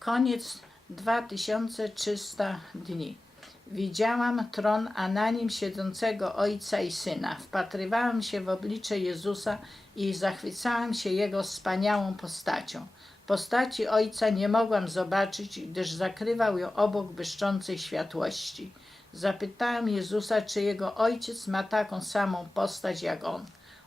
Koniec 2300 dni. Widziałam tron, a na nim siedzącego Ojca i Syna. Wpatrywałam się w oblicze Jezusa i zachwycałam się Jego wspaniałą postacią. Postaci Ojca nie mogłam zobaczyć, gdyż zakrywał ją obok błyszczącej światłości. Zapytałam Jezusa, czy Jego Ojciec ma taką samą postać jak On.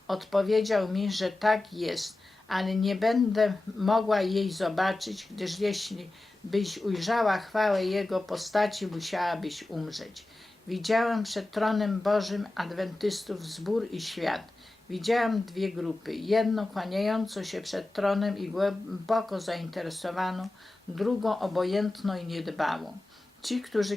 Odpowiedział mi, że tak jest, ale nie będę mogła jej zobaczyć, gdyż jeśli byś ujrzała chwałę Jego postaci, musiałabyś umrzeć. Widziałam przed tronem Bożym adwentystów zbór i świat. Widziałam dwie grupy. Jedną kłaniającą się przed tronem i głęboko zainteresowaną, drugą obojętną i niedbałą. Ci, którzy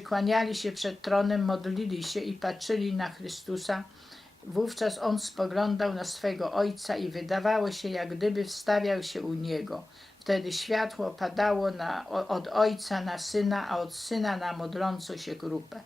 kłaniali się przed tronem, modlili się i patrzyli na Chrystusa. Wówczas on spoglądał na swego ojca i wydawało się, jak gdyby wstawiał się u niego. Wtedy światło padało na, od ojca na syna, a od syna na modlącą się grupę.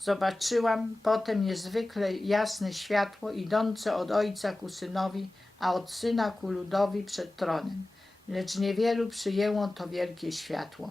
Zobaczyłam potem niezwykle jasne światło idące od ojca ku synowi, a od syna ku ludowi przed tronem. Lecz niewielu przyjęło to wielkie światło.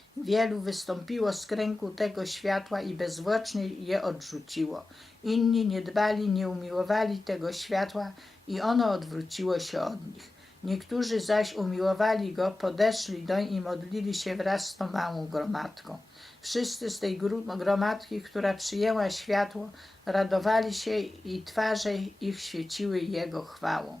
Wielu wystąpiło z kręgu tego światła i bezwłocznie je odrzuciło. Inni nie dbali, nie umiłowali tego światła i ono odwróciło się od nich. Niektórzy zaś umiłowali go, podeszli doń i modlili się wraz z tą małą gromadką. Wszyscy z tej gromadki, która przyjęła światło, radowali się i twarze ich świeciły Jego chwałą.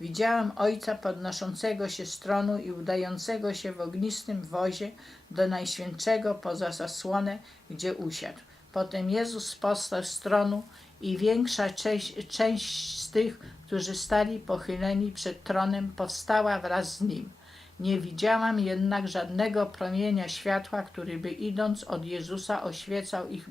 Widziałam Ojca podnoszącego się z tronu i udającego się w ognistym wozie do Najświętszego poza zasłonę, gdzie usiadł. Potem Jezus powstał z tronu i większa część, część z tych, którzy stali pochyleni przed tronem, powstała wraz z Nim. Nie widziałam jednak żadnego promienia światła, który by idąc od Jezusa oświecał ich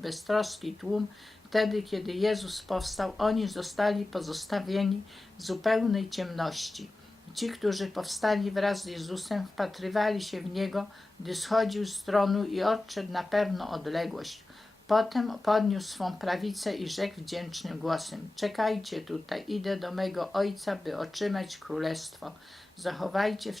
beztroski tłum. Wtedy, kiedy Jezus powstał, oni zostali pozostawieni w zupełnej ciemności. Ci, którzy powstali wraz z Jezusem, wpatrywali się w Niego, gdy schodził z tronu i odszedł na pewną odległość. Potem podniósł swą prawicę i rzekł wdzięcznym głosem: Czekajcie tutaj, idę do mego ojca, by otrzymać królestwo. Zachowajcie w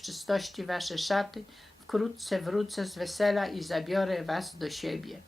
czystości wasze szaty, wkrótce wrócę z wesela i zabiorę was do siebie.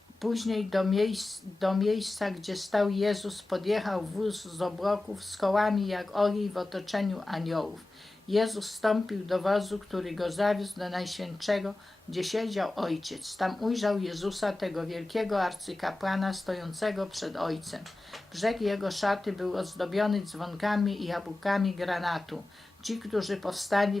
Później do, miejsc, do miejsca, gdzie stał Jezus, podjechał wóz z obłoków z kołami jak ogień w otoczeniu aniołów. Jezus wstąpił do wozu, który go zawiózł do Najświętszego, gdzie siedział Ojciec. Tam ujrzał Jezusa, tego wielkiego arcykapłana, stojącego przed Ojcem. Brzeg jego szaty był ozdobiony dzwonkami i jabłkami granatu. Ci, którzy powstali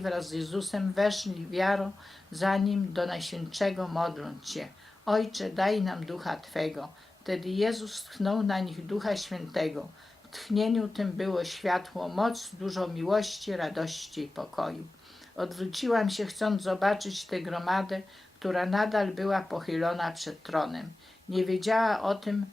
wraz z Jezusem, weszli wiarą za Nim do Najświętszego, modląc się. Ojcze, daj nam ducha Twego. Wtedy Jezus tchnął na nich ducha świętego. Tchnieniu tym było światło, moc, dużo miłości, radości i pokoju. Odwróciłam się, chcąc zobaczyć tę gromadę, która nadal była pochylona przed tronem. Nie wiedziała o tym,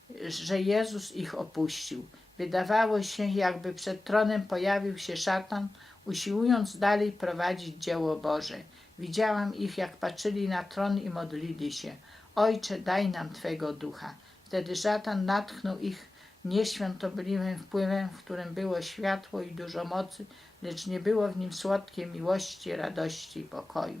że Jezus ich opuścił. Wydawało się, jakby przed tronem pojawił się szatan, usiłując dalej prowadzić dzieło Boże. Widziałam ich, jak patrzyli na tron i modlili się. Ojcze, daj nam Twego ducha. Wtedy szatan natchnął ich nieświątobliwym wpływem, w którym było światło i dużo mocy, lecz nie było w nim słodkiej miłości, radości i pokoju.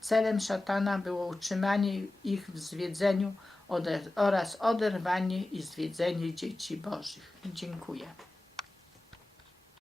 Celem szatana było utrzymanie ich w zwiedzeniu oraz oderwanie i zwiedzenie dzieci Bożych. Dziękuję.